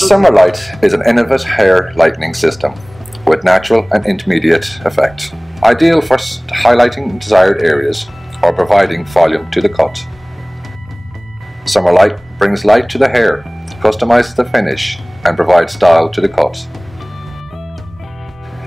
Summerlight is an innovative hair lightening system with natural and intermediate effect, ideal for highlighting desired areas or providing volume to the cut. Summerlight brings light to the hair, customizes the finish and provides style to the cut.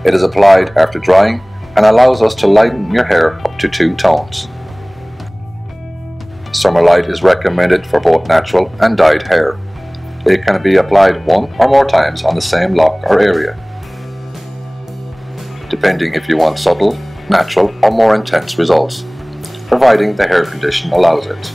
It is applied after drying and allows us to lighten your hair up to two tones. Summerlight is recommended for both natural and dyed hair. It can be applied one or more times on the same lock or area, depending if you want subtle, natural or more intense results, providing the hair condition allows it.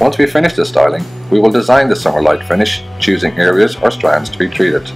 Once we finish the styling, we will design the summer light finish, choosing areas or strands to be treated.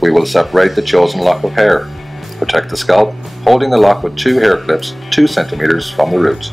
We will separate the chosen lock of hair, protect the scalp, holding the lock with two hair clips 2 centimeters from the root.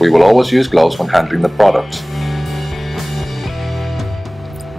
We will always use gloves when handling the product.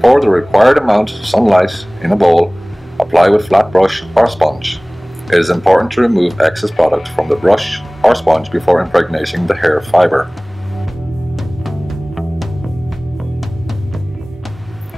Pour the required amount of sunlight in a bowl, apply with flat brush or sponge. It is important to remove excess product from the brush or sponge before impregnating the hair fibre.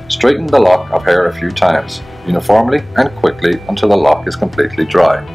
Straighten the lock of hair a few times, uniformly and quickly until the lock is completely dry.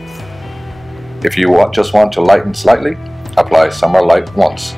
If you just want to lighten slightly, apply summer light once.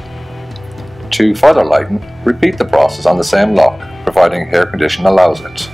To further lighten, repeat the process on the same lock, providing hair condition allows it.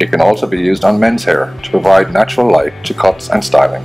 It can also be used on men's hair to provide natural light to cuts and styling.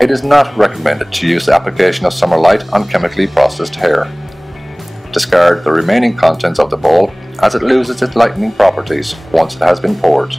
It is not recommended to use the application of summer light on chemically processed hair. Discard the remaining contents of the bowl as it loses its lightening properties once it has been poured.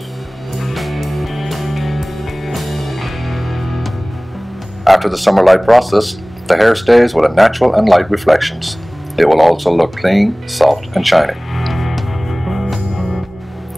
After the summer light process, the hair stays with a natural and light reflections. It will also look clean, soft and shiny.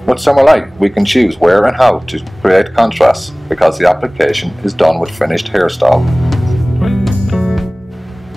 With summer light, we can choose where and how to create contrast because the application is done with finished hairstyle.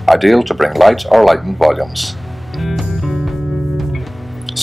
Ideal to bring light or lighten volumes.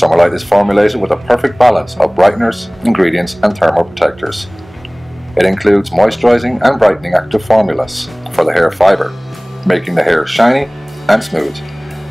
Summerlight is formulated with a perfect balance of brighteners, ingredients and thermal protectors. It includes moisturizing and brightening active formulas for the hair fiber, making the hair shiny and smooth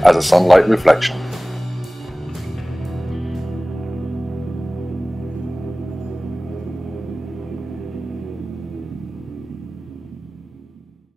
as a sunlight reflection.